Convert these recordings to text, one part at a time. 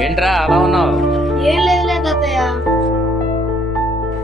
ఏంట్రా అలా ఉన్నావు? ఏం లేదు తాతయ్య.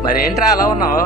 మరేంట్రా అలా ఉన్నావు?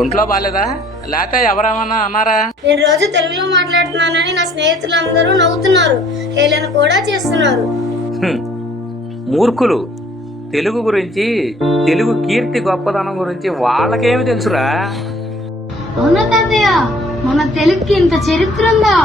ఒంట్లో బాగాలేదా లేకపోతే ఎవరేమన్నా అన్నారా? నేను రోజు తెలుగులో మాట్లాడుతున్నానని నా స్నేహితులందరూ నవ్వుతున్నారు. హేళన కూడా చేస్తున్నారు. మూర్ఖులు. తెలుగు గురించి తెలుగు కీర్తి గొప్పదనం గురించి వాళ్ళకేమి తెలుసురా? అవునా తాతయ్య మన తెలుగుకి ఇంత చరిత్ర ఉందా?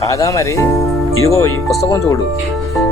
కాదా మరి? ఇదిగో ఈ పుస్తకం చూడు.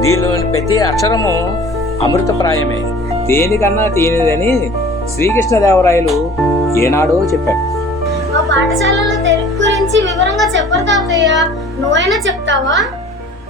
దీనిలోని ప్రతి అక్షరము అమృతప్రాయమే. దేనికన్నా తేనిదని శ్రీకృష్ణదేవరాయలు ఏనాడో చెప్పాడు. మా పాఠశాలలో తెలుగు గురించి వివరంగా చెప్పరు తాతయ్య. నువ్వైనా చెప్తావా?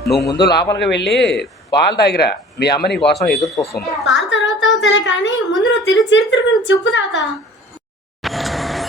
నువ్వు ముందు లోపలికి వెళ్ళి పాలు తాగిరా. మీ అమ్మ నీ కోసం ఎదురు చూస్తుంది పాల తర్వాత అవుతాలే కానీ ముందు నువ్వు తెలుగు చరిత్ర గురించి చెప్పు తాత.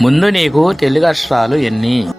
ముందు నీకు తెలుగు అక్షరాలు ఎన్ని?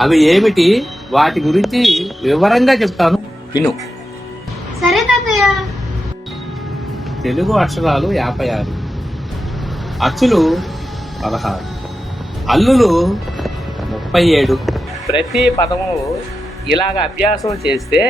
అవి ఏమిటి? వాటి గురించి వివరంగా చెప్తాను. విను. సరే తాతయ్య. తెలుగు అక్షరాలు యాభై ఆరు. అచ్చులు పదహారు. అల్లులు ముప్పై ఏడు. ప్రతి పదము ఇలాగ అభ్యాసం చేస్తే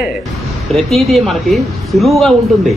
ప్రతిదీ మనకి సులువుగా ఉంటుంది.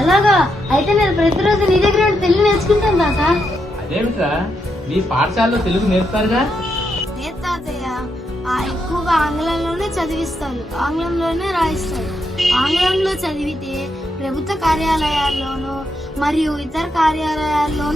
అలాగా? అయితే నేను ప్రతిరోజు నీ దగ్గర ఉండి తెలుగు నేర్చుకుంటాను తాత అదేమిట్రా మీ పాఠశాలలో తెలుగు నేర్పుతారుగా? లేదు తాతయ్య ఆ ఎక్కువగా ఆంగ్లంలోనే చదివిస్తారు ఆంగ్లంలోనే రాయిస్తారు ఆంగ్లంలో చదివితే ప్రభుత్వ కార్యాలయాల్లోనూ మరియు ఇతర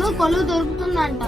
కార్యాలయాల్లోనూ కొలువు దొరుకుతుందంట.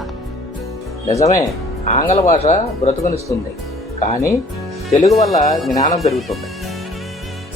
నిజమే ఆంగ్ల భాష బ్రతుకునిస్తుంది కానీ తెలుగు వల్ల జ్ఞానం పెరుగుతుంది.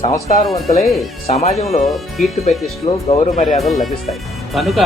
సంస్కారవంతులై సమాజంలో కీర్తి ప్రతిష్టలు గౌరవ మర్యాదలు లభిస్తాయి. కనుక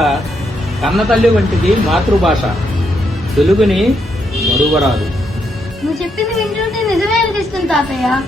కన్నతల్లి వంటిది మాతృభాష. తెలుగుని మరువరాదు. నువ్వు చెప్పింది వింటుంటే నిజమే అనిపిస్తుంది తాతయ్య.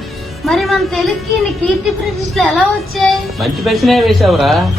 మరి మన తెలుగుకి కీర్తి ప్రతిష్టలు ఎలా వచ్చాయి? మంచి ప్రశ్నే వేశావురా.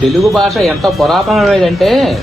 తెలుగు భాష ఎంత పురాతనమైందంటే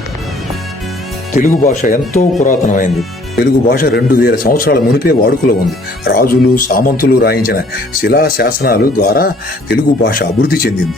తెలుగు భాష ఎంతో పురాతనమైంది. తెలుగు భాష రెండు వేల సంవత్సరాల మునిపే వాడుకలో ఉంది. రాజులు సామంతులు రాయించిన శిలా శాసనాలు ద్వారా తెలుగు భాష అభివృద్ధి చెందింది.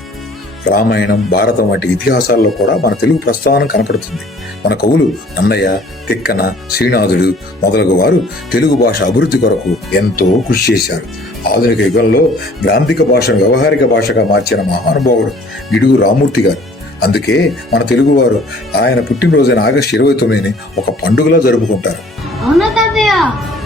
రామాయణం భారతం వంటి ఇతిహాసాల్లో కూడా మన తెలుగు ప్రస్థానం కనపడుతుంది. మన కవులు నన్నయ్య తిక్కన శ్రీనాథుడు మొదలగు వారు తెలుగు భాష అభివృద్ధి కొరకు ఎంతో కృషి చేశారు. ఆధునిక యుగంలో గ్రాంధిక భాషను వ్యవహారిక భాషగా మార్చిన మహానుభావుడు గిడుగు రామూర్తి గారు. అందుకే మన తెలుగువారు ఆయన పుట్టినరోజైన ఆగస్టు ఇరవై తొమ్మిదిని ఒక పండుగలా జరుపుకుంటారు. అవునా తాతయ్య?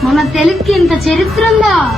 మన తెలుగుకి ఇంత చరిత్ర ఉందా?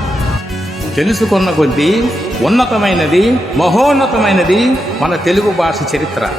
తెలుసుకున్న కొద్దీ ఉన్నతమైనది మహోన్నతమైనది మన తెలుగు భాష చరిత్ర.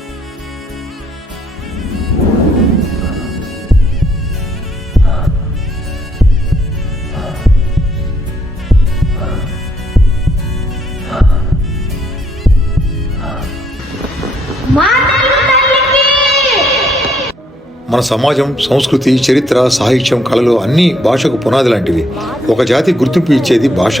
మన సమాజం సంస్కృతి చరిత్ర సాహిత్యం కళలు అన్ని భాషకు పునాది లాంటివి. ఒక జాతి గుర్తింపు ఇచ్చేది భాష.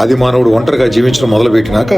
ఆది మానవుడు ఒంటరిగా జీవించడం మొదలుపెట్టినాక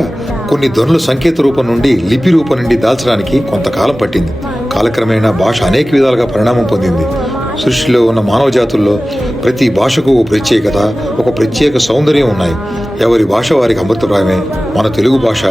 కొన్ని ధ్వనుల సంకేత రూపం నుండి లిపి రూపం నుండి దాల్చడానికి కొంతకాలం పట్టింది. కాలక్రమేణా భాష అనేక విధాలుగా పరిణామం పొందింది. సృష్టిలో ఉన్న మానవ జాతుల్లో ప్రతి భాషకు ఓ ప్రత్యేకత ఒక ప్రత్యేక సౌందర్యం ఉన్నాయి. ఎవరి భాష వారికి అమృతప్రాయమే. మన తెలుగు భాష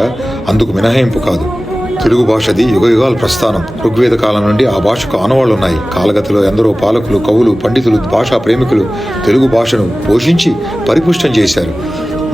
అందుకు మినహాయింపు కాదు. తెలుగు భాషది యుగ యుగాల ప్రస్థానం. ఋగ్వేద కాలం నుండి ఆ భాషకు ఆనవాళ్ళు ఉన్నాయి కాలగతిలో ఎందరో పాలకులు కవులు పండితులు భాషా ప్రేమికులు తెలుగు భాషను పోషించి పరిపుష్టం చేశారు.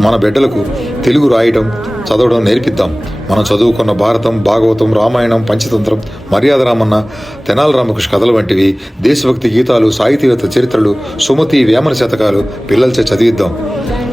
మన బిడ్డలకు తెలుగు రాయడం చదవడం నేర్పిద్దాం. మనం చదువుకున్న భారతం భాగవతం రామాయణం పంచతంత్రం మర్యాద రామన్న తెనాల రామకృష్ణ కథలు వంటివి దేశభక్తి గీతాలు సాహితీవేత్త చరిత్రలు సుమతి వేమన శతకాలు పిల్లలచే చదివిద్దాం.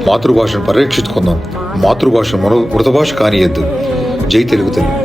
మాతృభాషను పరిరక్షించుకుందాం. మాతృభాషను మృతభాష కానియద్దు. జై తెలుగు తెలుగు